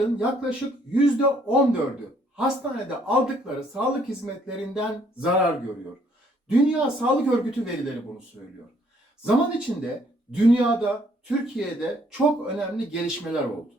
hastaların yaklaşık %14'ü hastanede aldıkları sağlık hizmetlerinden zarar görüyor. Dünya Sağlık Örgütü verileri bunu söylüyor. Zaman içinde dünyada, Türkiye'de çok önemli gelişmeler oldu.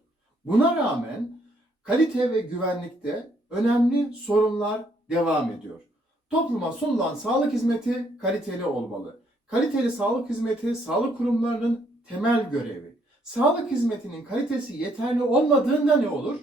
Buna rağmen kalite ve güvenlikte önemli sorunlar devam ediyor. Topluma sunulan sağlık hizmeti kaliteli olmalı. Kaliteli sağlık hizmeti sağlık kurumlarının temel görevi. Sağlık hizmetinin kalitesi yeterli olmadığında ne olur?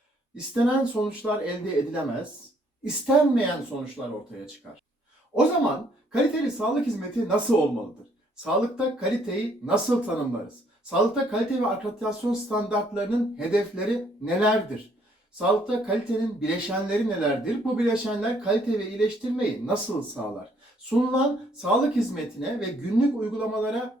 İstenen sonuçlar elde edilemez, istenmeyen sonuçlar ortaya çıkar. O zaman kaliteli sağlık hizmeti nasıl olmalıdır? Sağlıkta kaliteyi nasıl tanımlarız? Sağlıkta kalite ve akreditasyon standartlarının hedefleri nelerdir? Sağlıkta kalitenin bileşenleri nelerdir? Bu bileşenler kalite ve iyileştirmeyi nasıl sağlar? Sunulan sağlık hizmetine ve günlük uygulamalara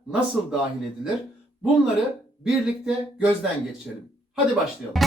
nasıl dahil edilir? Bunları birlikte gözden geçirelim. Hadi başlayalım.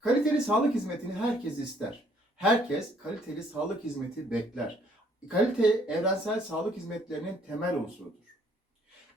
Kaliteli sağlık hizmetini herkes ister. Herkes kaliteli sağlık hizmeti bekler. Kalite evrensel sağlık hizmetlerinin temel unsurudur.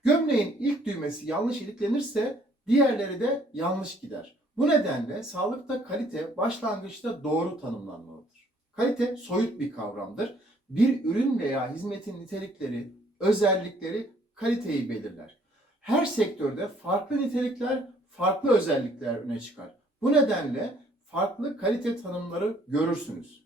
Gömleğin ilk düğmesi yanlış iliklenirse diğerleri de yanlış gider. Bu nedenle sağlıkta kalite başlangıçta doğru tanımlanmalıdır. Kalite soyut bir kavramdır. Bir ürün veya hizmetin nitelikleri, özellikleri kaliteyi belirler. Her sektörde farklı nitelikler, farklı özellikler öne çıkar. Bu nedenle farklı kalite tanımları görürsünüz.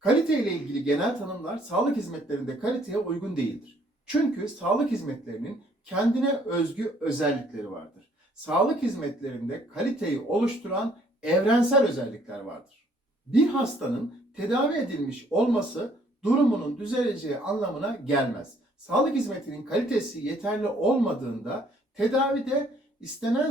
Kalite ile ilgili genel tanımlar sağlık hizmetlerinde kaliteye uygun değildir. Çünkü sağlık hizmetlerinin kendine özgü özellikleri vardır. Sağlık hizmetlerinde kaliteyi oluşturan evrensel özellikler vardır. Bir hastanın tedavi edilmiş olması durumunun düzeleceği anlamına gelmez. Sağlık hizmetinin kalitesi yeterli olmadığında tedavide istenen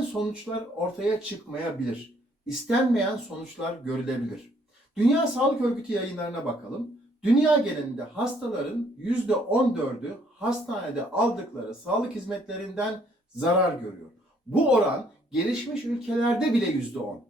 sonuçlar ortaya çıkmayabilir. İstenmeyen sonuçlar görülebilir. Dünya Sağlık Örgütü yayınlarına bakalım. Dünya genelinde hastaların %14'ü hastanede aldıkları sağlık hizmetlerinden zarar görüyor. Bu oran gelişmiş ülkelerde bile %10.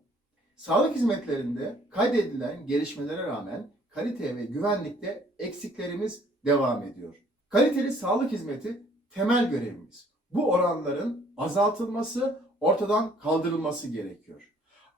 Sağlık hizmetlerinde kaydedilen gelişmelere rağmen kalite ve güvenlikte eksiklerimiz devam ediyor. Kaliteli sağlık hizmeti temel görevimiz. Bu oranların azaltılması, ortadan kaldırılması gerekiyor.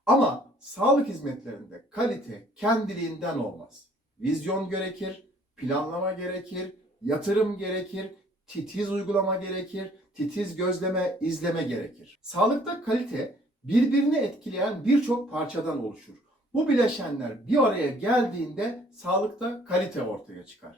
Ama sağlık hizmetlerinde kalite kendiliğinden olmaz. Vizyon gerekir, planlama gerekir, yatırım gerekir, titiz uygulama gerekir, titiz gözleme, izleme gerekir. Sağlıkta kalite birbirini etkileyen birçok parçadan oluşur. Bu bileşenler bir araya geldiğinde sağlıkta kalite ortaya çıkar.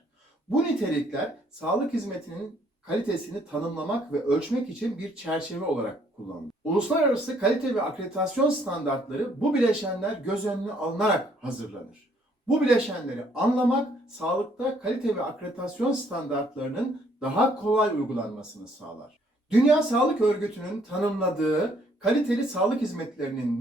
Bu nitelikler sağlık hizmetinin kalitesini tanımlamak ve ölçmek için bir çerçeve olarak kullanılır. Uluslararası kalite ve akreditasyon standartları bu bileşenler göz önüne alınarak hazırlanır. Bu bileşenleri anlamak sağlıkta kalite ve akreditasyon standartlarının daha kolay uygulanmasını sağlar. Dünya Sağlık Örgütü'nün tanımladığı kaliteli sağlık hizmetlerinin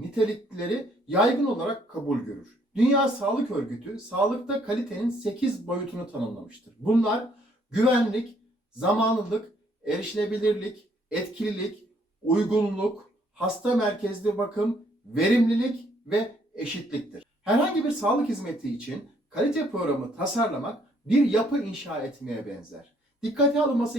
nitelikleri yaygın olarak kabul görür. Dünya Sağlık Örgütü sağlıkta kalitenin 8 boyutunu tanımlamıştır. Bunlar güvenlik, zamanlılık, erişilebilirlik, etkililik, uygunluk, hasta merkezli bakım, verimlilik ve eşitliktir. Herhangi bir sağlık hizmeti için kalite programı tasarlamak bir yapı inşa etmeye benzer. Dikkate alınması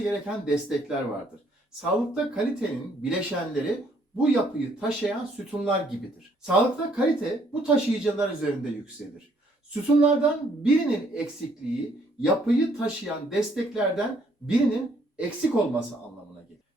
gereken destekler vardır. Sağlıkta kalitenin bileşenleri bu yapıyı taşıyan sütunlar gibidir. Sağlıkta kalite bu taşıyıcılar üzerinde yükselir. Sütunlardan birinin eksikliği yapıyı taşıyan desteklerden birinin eksik olması.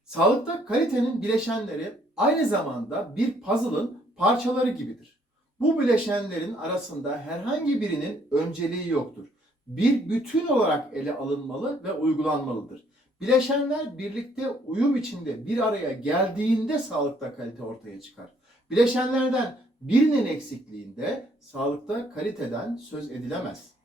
Sağlıkta kalitenin bileşenleri aynı zamanda bir puzzle'ın parçaları gibidir. Bu bileşenlerin arasında herhangi birinin önceliği yoktur. Bir bütün olarak ele alınmalı ve uygulanmalıdır. Bileşenler birlikte uyum içinde bir araya geldiğinde sağlıkta kalite ortaya çıkar. Bileşenlerden birinin eksikliğinde sağlıkta kaliteden söz edilemez.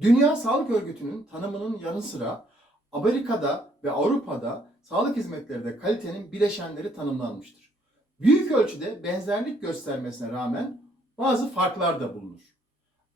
Dünya Sağlık Örgütü'nün tanımının yanı sıra Amerika'da ve Avrupa'da sağlık hizmetlerinde kalitenin bileşenleri tanımlanmıştır. Büyük ölçüde benzerlik göstermesine rağmen bazı farklar da bulunur.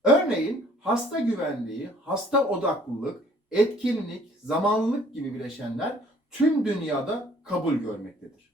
Örneğin hasta güvenliği, hasta odaklılık, etkinlik, zamanlılık gibi bileşenler tüm dünyada kabul görmektedir.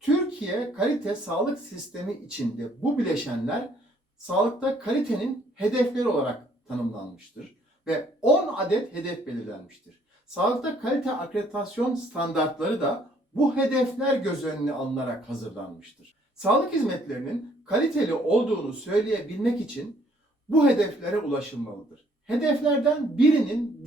Türkiye kalite sağlık sistemi içinde bu bileşenler sağlıkta kalitenin hedefleri olarak tanımlanmıştır ve 10 adet hedef belirlenmiştir. Sağlıkta kalite akreditasyon standartları da bu hedefler göz önüne alınarak hazırlanmıştır. Sağlık hizmetlerinin kaliteli olduğunu söyleyebilmek için bu hedeflere ulaşılmalıdır. Hedeflerden birinin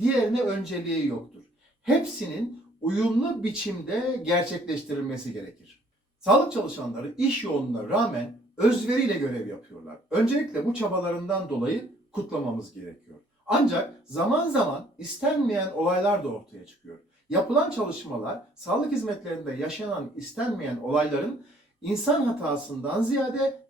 diğerine önceliği yoktur. Hepsinin uyumlu biçimde gerçekleştirilmesi gerekir. Sağlık çalışanları iş yoğunluğuna rağmen özveriyle görev yapıyorlar. Öncelikle bu çabalarından dolayı kutlamamız gerekiyor. Ancak zaman zaman istenmeyen olaylar da ortaya çıkıyor. Yapılan çalışmalar sağlık hizmetlerinde yaşanan istenmeyen olayların insan hatasından ziyade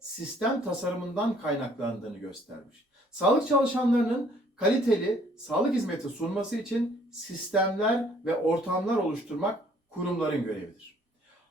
sistem tasarımından kaynaklandığını göstermiş. Sağlık çalışanlarının kaliteli sağlık hizmeti sunması için sistemler ve ortamlar oluşturmak kurumların görevidir.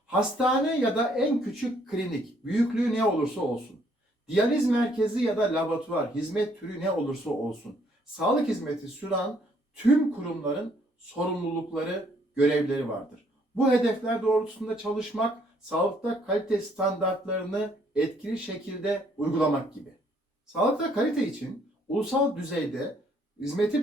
Hastane ya da en küçük klinik, büyüklüğü ne olursa olsun, diyaliz merkezi ya da laboratuvar, hizmet türü ne olursa olsun, sağlık hizmeti süren tüm kurumların sorumlulukları, görevleri vardır. Bu hedefler doğrultusunda çalışmak, sağlıkta kalite standartlarını etkili şekilde uygulamak gibi. Sağlıkta kalite için ulusal düzeyde hizmeti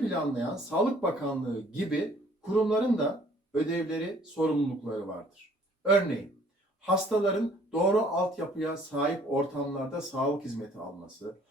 planlayan Sağlık Bakanlığı gibi kurumların da ödevleri, sorumlulukları vardır. Örneğin hastaların doğru altyapıya sahip ortamlarda sağlık hizmeti alması,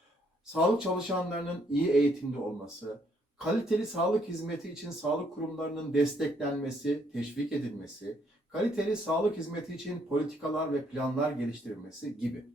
sağlık çalışanlarının iyi eğitimde olması, kaliteli sağlık hizmeti için sağlık kurumlarının desteklenmesi, teşvik edilmesi, kaliteli sağlık hizmeti için politikalar ve planlar geliştirilmesi gibi.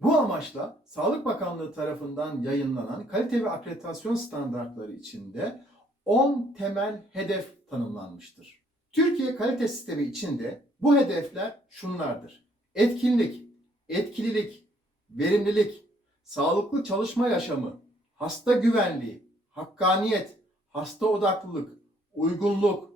Bu amaçla Sağlık Bakanlığı tarafından yayınlanan kalite ve akreditasyon standartları içinde 10 temel hedef tanımlanmıştır. Türkiye kalite sistemi içinde bu hedefler şunlardır. Etkinlik, etkililik, verimlilik, sağlıklı çalışma yaşamı, hasta güvenliği, hakkaniyet, hasta odaklılık, uygunluk,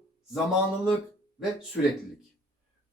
zamanlılık ve süreklilik.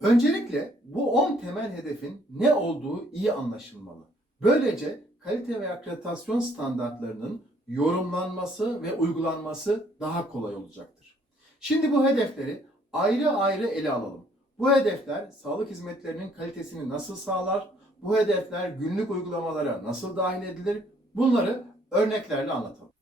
Öncelikle bu 10 temel hedefin ne olduğu iyi anlaşılmalı. Böylece kalite ve akreditasyon standartlarının yorumlanması ve uygulanması daha kolay olacaktır. Şimdi bu hedefleri ayrı ayrı ele alalım. Bu hedefler sağlık hizmetlerinin kalitesini nasıl sağlar? Bu hedefler günlük uygulamalara nasıl dahil edilir? Bunları örneklerle anlatalım.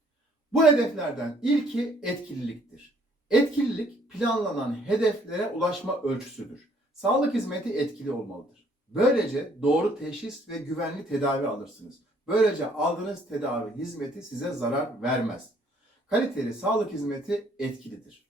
Bu hedeflerden ilki etkililiktir. Etkililik planlanan hedeflere ulaşma ölçüsüdür. Sağlık hizmeti etkili olmalıdır. Böylece doğru teşhis ve güvenli tedavi alırsınız. Böylece aldığınız tedavi hizmeti size zarar vermez. Kaliteli sağlık hizmeti etkilidir.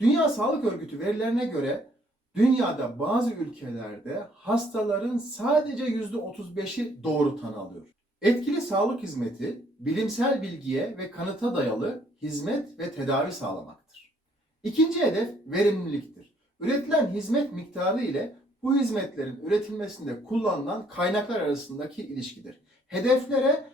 Dünya Sağlık Örgütü verilerine göre dünyada bazı ülkelerde hastaların sadece %35'i doğru tanı alıyor. Etkili sağlık hizmeti bilimsel bilgiye ve kanıta dayalı hizmet ve tedavi sağlamaktır. İkinci hedef verimliliktir. Üretilen hizmet miktarı ile bu hizmetlerin üretilmesinde kullanılan kaynaklar arasındaki ilişkidir. Hedeflere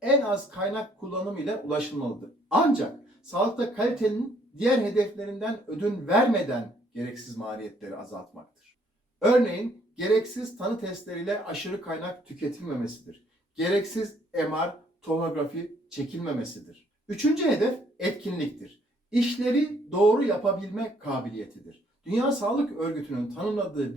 en az kaynak kullanımı ile ulaşılmalıdır. Ancak sağlıkta kalitenin diğer hedeflerinden ödün vermeden gereksiz maliyetleri azaltmaktır. Örneğin gereksiz tanı testleriyle aşırı kaynak tüketilmemesidir. Gereksiz MR, tomografi çekilmemesidir. Üçüncü hedef etkinliktir. İşleri doğru yapabilme kabiliyetidir. Dünya Sağlık Örgütü'nün tanımladığı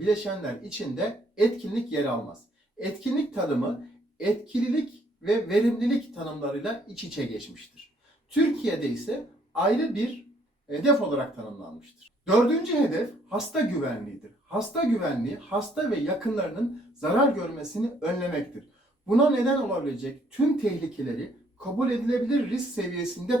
bileşenler içinde etkinlik yer almaz. Etkinlik tanımı etkililik ve verimlilik tanımlarıyla iç içe geçmiştir. Türkiye'de ise ayrı bir hedef olarak tanımlanmıştır. Dördüncü hedef hasta güvenliğidir. Hasta güvenliği hasta ve yakınlarının zarar görmesini önlemektir. Buna neden olabilecek tüm tehlikeleri kabul edilebilir risk seviyesinde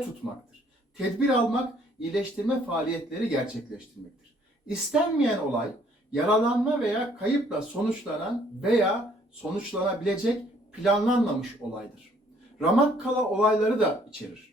tutmaktır. Tedbir almak, iyileştirme faaliyetleri gerçekleştirmektir. İstenmeyen olay, yaralanma veya kayıpla sonuçlanan veya sonuçlanabilecek planlanmamış olaydır. Ramak kala olayları da içerir.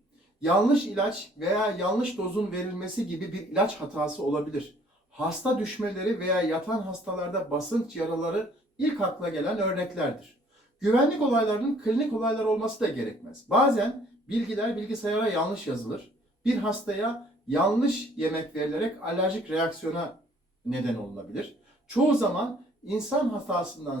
Yanlış ilaç veya yanlış dozun verilmesi gibi bir ilaç hatası olabilir. Hasta düşmeleri veya yatan hastalarda basınç yaraları ilk akla gelen örneklerdir. Güvenlik olaylarının klinik olaylar olması da gerekmez. Bazen bilgiler bilgisayara yanlış yazılır. Bir hastaya yanlış yemek verilerek alerjik reaksiyona neden olunabilir. Çoğu zaman insan hatasından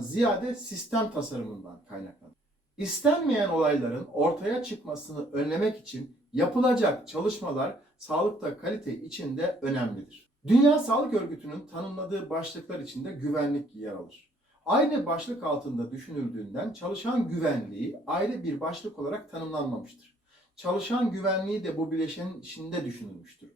ziyade sistem tasarımından kaynaklanır. İstenmeyen olayların ortaya çıkmasını önlemek için Yapılacak çalışmalar sağlıkta kalite içinde önemlidir. Dünya Sağlık Örgütü'nün tanımladığı başlıklar içinde güvenlik yer alır. Aynı başlık altında düşünüldüğünden çalışan güvenliği ayrı bir başlık olarak tanımlanmamıştır. Çalışan güvenliği de bu bileşenin içinde düşünülmüştür.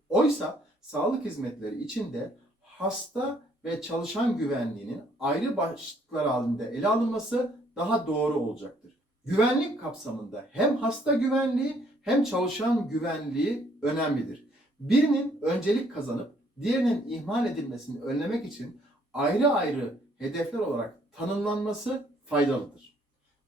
Oysa sağlık hizmetleri içinde hasta ve çalışan güvenliğinin ayrı başlıklar halinde ele alınması daha doğru olacaktır. Güvenlik kapsamında hem hasta güvenliği hem çalışan güvenliği önemlidir. Birinin öncelik kazanıp diğerinin ihmal edilmesini önlemek için ayrı ayrı hedefler olarak tanımlanması faydalıdır.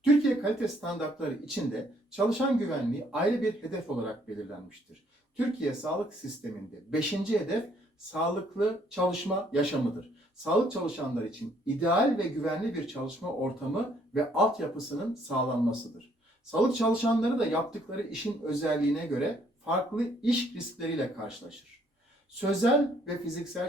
Türkiye kalite standartları içinde çalışan güvenliği ayrı bir hedef olarak belirlenmiştir. Türkiye sağlık sisteminde 5. hedef sağlıklı çalışma yaşamıdır. Sağlık çalışanlar için ideal ve güvenli bir çalışma ortamı ve altyapısının sağlanmasıdır. Sağlık çalışanları da yaptıkları işin özelliğine göre farklı iş riskleriyle karşılaşır. Sözel ve fiziksel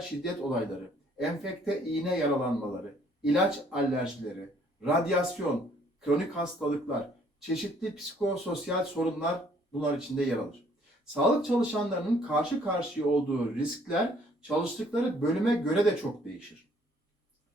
şiddet olayları, enfekte iğne yaralanmaları, ilaç alerjileri, radyasyon, kronik hastalıklar, çeşitli psikososyal sorunlar bunlar içinde yer alır. Sağlık çalışanlarının karşı karşıya olduğu riskler çalıştıkları bölüme göre de çok değişir.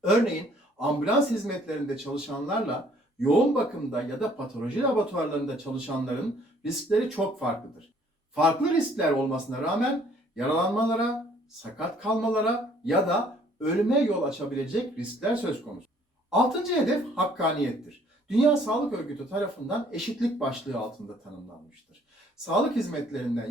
Örneğin ambulans hizmetlerinde çalışanlarla yoğun bakımda ya da patoloji laboratuvarlarında çalışanların riskleri çok farklıdır. Farklı riskler olmasına rağmen yaralanmalara, sakat kalmalara ya da ölüme yol açabilecek riskler söz konusu. Altıncı hedef hakkaniyettir. Dünya Sağlık Örgütü tarafından eşitlik başlığı altında tanımlanmıştır. Sağlık hizmetlerinden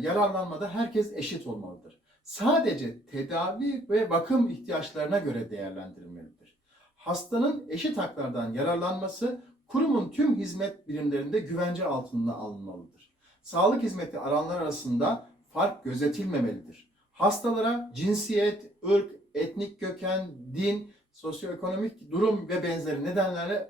yararlanmada herkes eşit olmalıdır. Sadece tedavi ve bakım ihtiyaçlarına göre değerlendirilmelidir. Hastanın eşit haklardan yararlanması kurumun tüm hizmet birimlerinde güvence altına alınmalıdır. Sağlık hizmeti alanlar arasında fark gözetilmemelidir. Hastalara cinsiyet, ırk, etnik köken, din, sosyoekonomik durum ve benzeri nedenlerle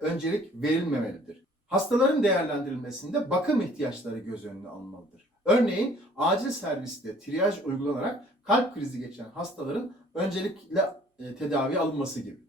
öncelik verilmemelidir. Hastaların değerlendirilmesinde bakım ihtiyaçları göz önüne alınmalıdır. Örneğin acil serviste triyaj uygulanarak kalp krizi geçiren hastaların öncelikle e, tedavi alınması gibi.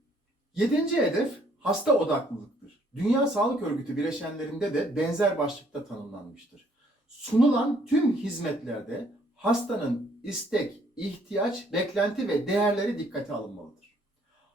Yedinci hedef hasta odaklılıktır. Dünya Sağlık Örgütü bileşenlerinde de benzer başlıkta tanımlanmıştır. Sunulan tüm hizmetlerde hastanın istek, ihtiyaç, beklenti ve değerleri dikkate alınmalıdır.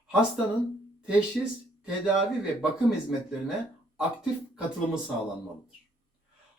Hastanın teşhis, tedavi ve bakım hizmetlerine aktif katılımı sağlanmalıdır.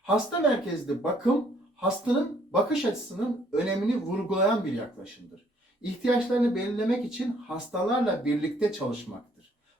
Hasta merkezli bakım, hastanın bakış açısının önemini vurgulayan bir yaklaşımdır. İhtiyaçlarını belirlemek için hastalarla birlikte çalışmaktır.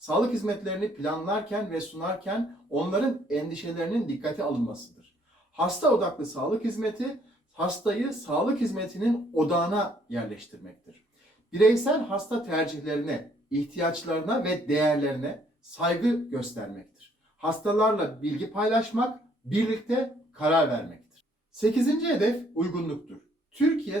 Sağlık hizmetlerini planlarken ve sunarken onların endişelerinin dikkate alınmasıdır. Hasta odaklı sağlık hizmeti, hastayı sağlık hizmetinin odağına yerleştirmektir. Bireysel hasta tercihlerine, ihtiyaçlarına ve değerlerine saygı göstermektir. Hastalarla bilgi paylaşmak, birlikte karar vermektir. Sekizinci hedef uygunluktur. Türkiye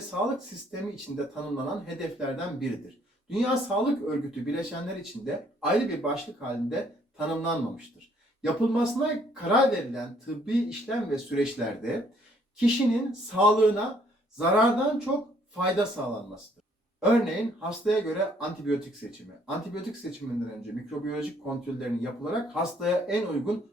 sağlık sistemi içinde tanımlanan hedeflerden biridir. Dünya Sağlık Örgütü bileşenler içinde ayrı bir başlık halinde tanımlanmamıştır. Yapılmasına karar verilen tıbbi işlem ve süreçlerde kişinin sağlığına zarardan çok fayda sağlanmasıdır. Örneğin hastaya göre antibiyotik seçimi. Antibiyotik seçiminden önce mikrobiyolojik kontrollerinin yapılarak hastaya en uygun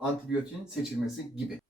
antibiyotiğin seçilmesi gibi.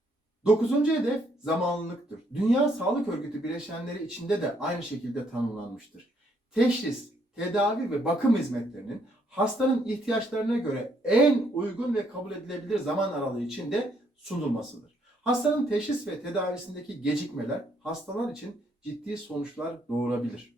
Dokuzuncu hedef zamanlılıktır. Dünya Sağlık Örgütü bileşenleri içinde de aynı şekilde tanımlanmıştır. Teşhis, tedavi ve bakım hizmetlerinin hastanın ihtiyaçlarına göre en uygun ve kabul edilebilir zaman aralığı içinde sunulmasıdır. Hastanın teşhis ve tedavisindeki gecikmeler hastalar için ciddi sonuçlar doğurabilir.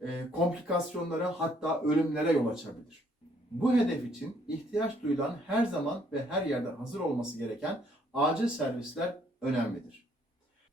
Ee, komplikasyonlara hatta ölümlere yol açabilir. Bu hedef için ihtiyaç duyulan her zaman ve her yerde hazır olması gereken acil servisler önemlidir.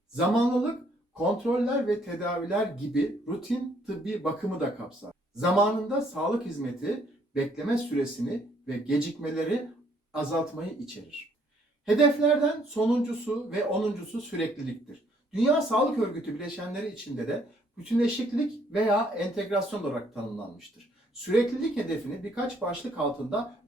Zamanlılık, kontroller ve tedaviler gibi rutin tıbbi bakımı da kapsar. Zamanında sağlık hizmeti bekleme süresini ve gecikmeleri azaltmayı içerir. Hedeflerden sonuncusu ve onuncusu sürekliliktir. Dünya Sağlık Örgütü bileşenleri içinde de bütünleşiklik veya entegrasyon olarak tanımlanmıştır. Süreklilik hedefini birkaç başlık altında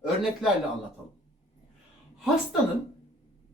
örneklerle anlatalım. Hastanın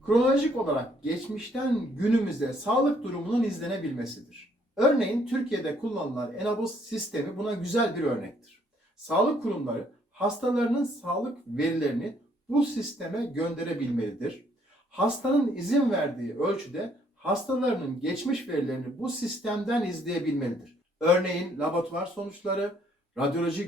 kronolojik olarak geçmişten günümüze sağlık durumunun izlenebilmesidir. Örneğin Türkiye'de kullanılan Enabus sistemi buna güzel bir örnektir. Sağlık kurumları hastalarının sağlık verilerini bu sisteme gönderebilmelidir. Hastanın izin verdiği ölçüde hastalarının geçmiş verilerini bu sistemden izleyebilmelidir. Örneğin laboratuvar sonuçları, radyoloji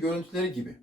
görüntüleri gibi.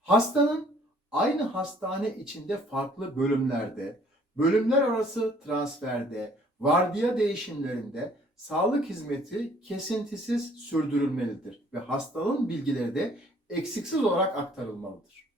Hastanın aynı hastane içinde farklı bölümlerde, bölümler arası transferde, vardiya değişimlerinde sağlık hizmeti kesintisiz sürdürülmelidir ve hastanın bilgileri de eksiksiz olarak aktarılmalıdır.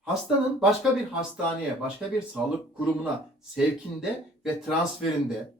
Hastanın başka bir hastaneye, başka bir sağlık kurumuna sevkinde ve transferinde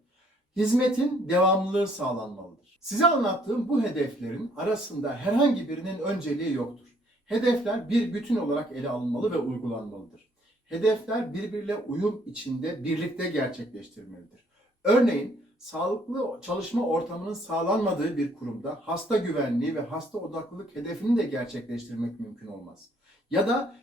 hizmetin devamlılığı sağlanmalıdır. Size anlattığım bu hedeflerin arasında herhangi birinin önceliği yoktur. Hedefler bir bütün olarak ele alınmalı ve uygulanmalıdır. Hedefler birbiriyle uyum içinde birlikte gerçekleştirilmelidir. Örneğin sağlıklı çalışma ortamının sağlanmadığı bir kurumda hasta güvenliği ve hasta odaklılık hedefini de gerçekleştirmek mümkün olmaz. Ya da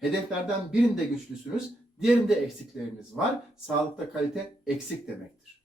hedeflerden birinde güçlüsünüz, diğerinde eksikleriniz var. Sağlıkta kalite eksik demektir.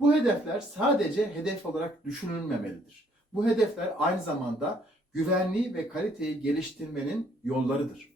Bu hedefler sadece hedef olarak düşünülmemelidir. Bu hedefler aynı zamanda güvenliği ve kaliteyi geliştirmenin yollarıdır.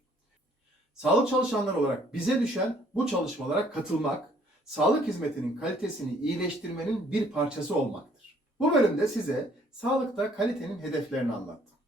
Sağlık çalışanları olarak bize düşen bu çalışmalara katılmak, sağlık hizmetinin kalitesini iyileştirmenin bir parçası olmaktır. Bu bölümde size sağlıkta kalitenin hedeflerini anlattım.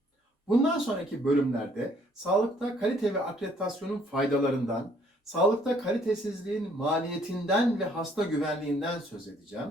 Bundan sonraki bölümlerde sağlıkta kalite ve akreditasyonun faydalarından, sağlıkta kalitesizliğin maliyetinden ve hasta güvenliğinden söz edeceğim.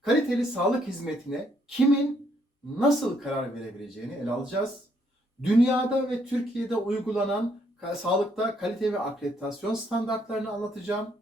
Kaliteli sağlık hizmetine kimin nasıl karar verebileceğini ele alacağız. Dünyada ve Türkiye'de uygulanan sağlıkta kalite ve akreditasyon standartlarını anlatacağım.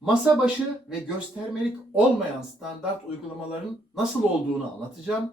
Masa başı ve göstermelik olmayan standart uygulamaların nasıl olduğunu anlatacağım.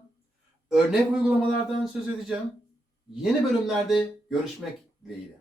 Örnek uygulamalardan söz edeceğim. Yeni bölümlerde görüşmek dileğiyle.